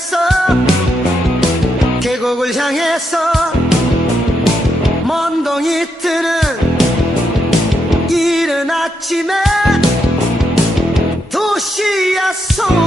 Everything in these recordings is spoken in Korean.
향해서 계곡을 향해서 먼동이 뜨는 이른 아침에 도시야 소원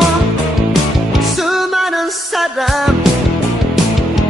수많은 사람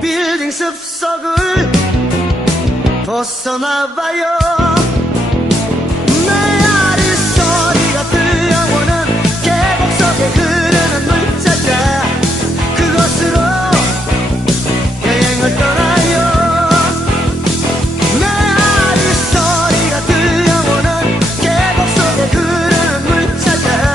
빌딩 숲속을 벗어나봐요.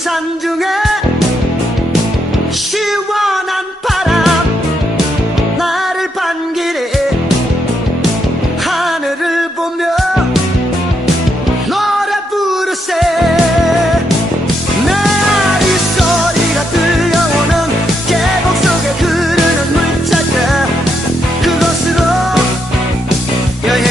산 중에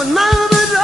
무거운 마음으로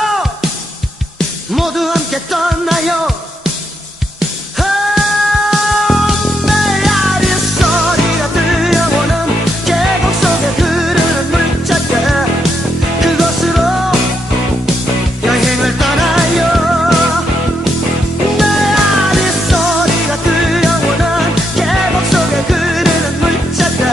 모두 함께 떠나요.